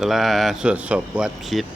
สลาสวดศพวัดคิด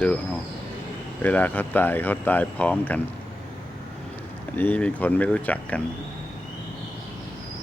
ดูเอา เวลาเขาตายเขาตายพร้อมกัน อันนี้เป็นคนไม่รู้จักกัน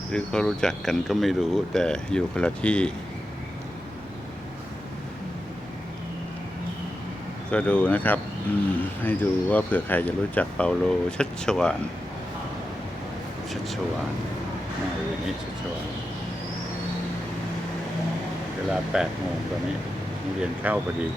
หรือเขารู้จักกันก็ไม่รู้ แต่อยู่คนละที่ ก็ดูนะครับ อืม ให้ดูว่าเผื่อใครจะรู้จักเปาโลชัชวานชัชวานอย่างนี้ชัชวาน ลาแปดโมงตอนนี้โรงเรียนเข้าพอดี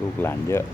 ลูกหลานเยอะ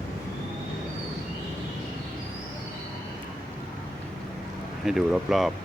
ให้ดูรอบๆ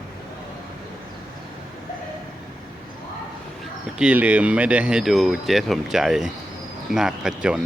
เมื่อกี้ลืมไม่ได้ให้ดูเจ๊สมใจ นาคผจญ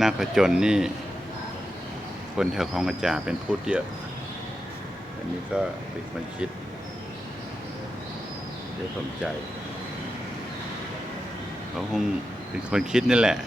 นาคผจญนี่ คนแถวคลองกระจาเป็นพูดเยอะ นนี้ก็เป็นคนคิดเจ๊สมใจเขาคงเป็นคนคิดนี่แหละ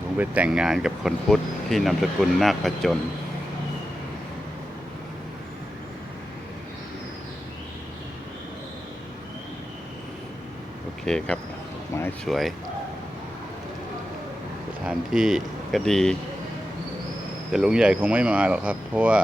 คงไปแต่งงานกับคนพุทธที่นามสกุลนาคผจญโอเคครับไม้สวย สถานที่ก็ดี แต่ลุงใหญ่คงไม่มาหรอกครับ เพราะว่า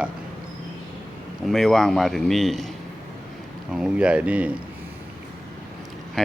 ไม่ว่างมาถึงนี่ ของลุงใหญ่นี่ ให้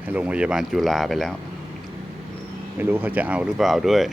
ให้โรงพยาบาลจุฬาไปแล้ว ไม่รู้เขาจะเอาหรือเปล่าด้วย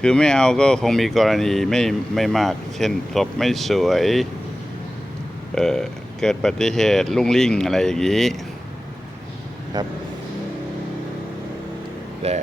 คือไม่เอาก็คงมีกรณีไม่ไม่มาก เช่นศพไม่สวย เออเกิดอุบัติเหตุลุ่งลิ่งอะไรอย่างนี้ ครับ แต่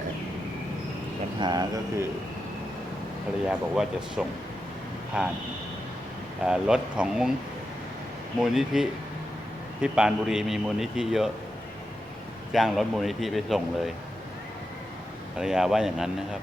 ปัญหาก็คือภรรยาบอกว่าจะส่ง ผ่านรถของมูลนิธิที่ปานบุรีมีมูลนิธิเยอะ จ้างรถมูลนิธิไปส่งเลยภรรยาว่าอย่างนั้นนะครับ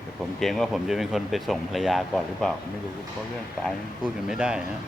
แต่ผมเกรงว่าผมจะเป็นคนไปส่งภรรยาก่อนหรือเปล่าไม่รู้เพราะเรื่องตายพูดกันไม่ได้ฮะ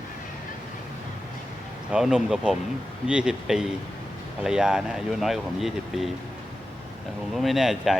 เขาหนุ่มกับผมยี่สิบปีภรรยานะอายุน้อยกว่าผมยี่สิบปีแต่ผมก็ไม่แน่ใจ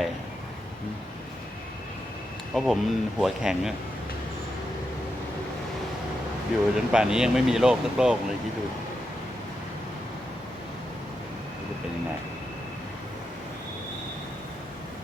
เพราะผมหัวแข็งอะ อยู่จนป่านนี้ยังไม่มีโรคสักโรคเลยคิดดูจะเป็นยังไง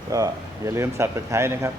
ก็อย่าลืมสับตะไคร้นะครับ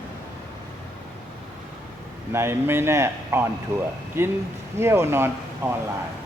ในไม่แน่ออนทัวร์กินเที่ยวนอนออนไลน์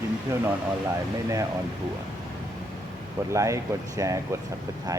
กินเที่ยวนอนออนไลน์ ไม่แน่ออนทัวร์กดไลค์กดแชร์ กดสับตะไคร้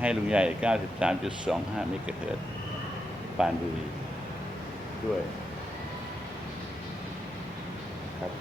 ให้ลุงใหญ่ 93.25 เมกะเฮิรตซ์ปรานบุรี ด้วยครับ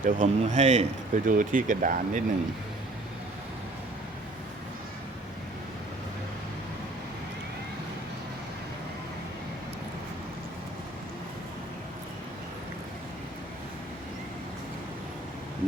เดี๋ยวผมให้ไปดูที่กระดานนิดหนึ่ง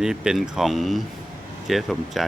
นี่เป็นของเจ๊สมใจ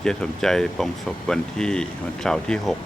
เจ๊สมใจปองศพวันที่วันเสาร์ที่หก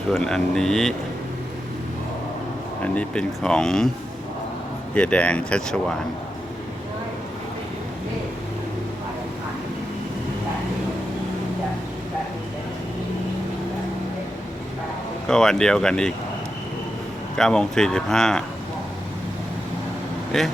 ส่วนอันนี้ อันนี้เป็นของเฮียแดงชัชวาน ก็วันเดียวกันอีก9โมง45เอ๊ะ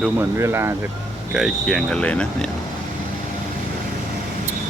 ดูเหมือนเวลาจะใกล้เคียงกันเลยนะเนี่ย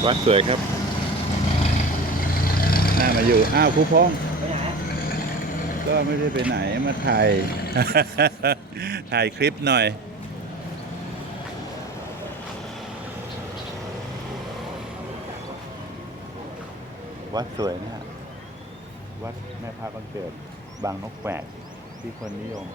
วัดสวยครับ น่ามาอยู่ อ้าวครูพงษ์ก็ไม่ได้ไปไหนมาถ่าย ถ่ายคลิปหน่อย วัดสวยนะฮะวัดแม่พระบังเกิดบางนกแปกที่คนนิยม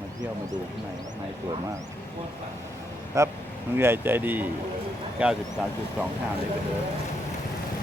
มาเที่ยวมาดูข้างในข้างในสวยมาก ครับลุงใหญ่ใจดี 93.25เลยก็เถอะ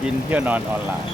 กินเที่ยวนอนออนไลน์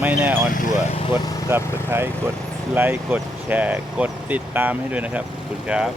ไม่แน่ออนทัวร์กด subscribe กดไลค์กดแชร์ กดติดตามให้ด้วยนะครับขอบคุณครับ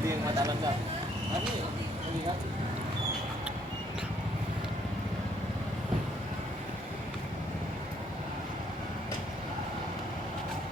เรียงมาตามลำดับอันนี้อันนี้ครับ